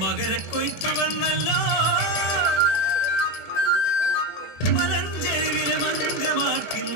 மகரக்குய்த்தவன் நல்லா மலஞ்செறிவில மந்திரமாக்கின்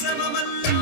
சமமல்ல.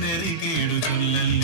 നെറികേടുകൊല്ലല്ല